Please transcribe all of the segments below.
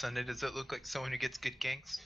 Sunday, does it look like someone who gets good ganks?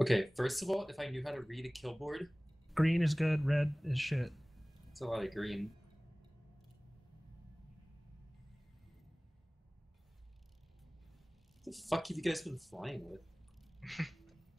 Okay, first of all, if I knew how to read a kill board, Green is good. Red is shit. it's a lot of green. What The fuck have you guys been flying with?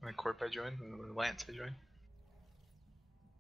The corp I joined, the lance I joined.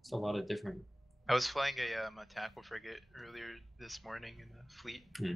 It's a lot of different. I was flying a um, a tackle frigate earlier this morning in the fleet Hmm.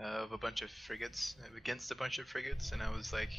Uh, of a bunch of frigates against a bunch of frigates, and I was like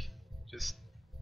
just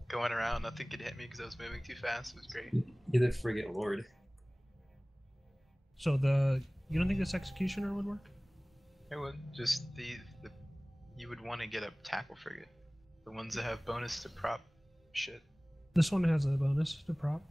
going around. Nothing could hit me because I was moving too fast. It was great. You're the frigate lord. So the you don't think this executioner would work? It would just the the you would want to get a tackle frigate, the ones that have bonus to prop shit. This one has a bonus to prop.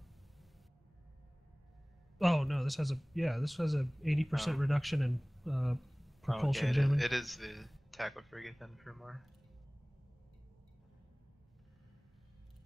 Oh no, this has a yeah, this has a eighty percent Oh. reduction in uh, Oh, propulsion okay, it is- jamming. it is the tackle frigate then for more.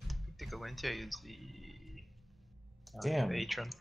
I think the Gallente is the uh, Damn. the Atron.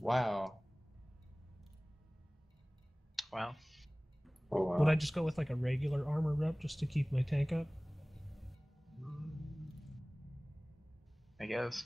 Wow. Wow. Oh wow. Would I just go with like a regular armor rep just to keep my tank up? I guess.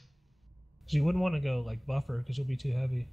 Because you wouldn't want to go like buffer because you'll be too heavy.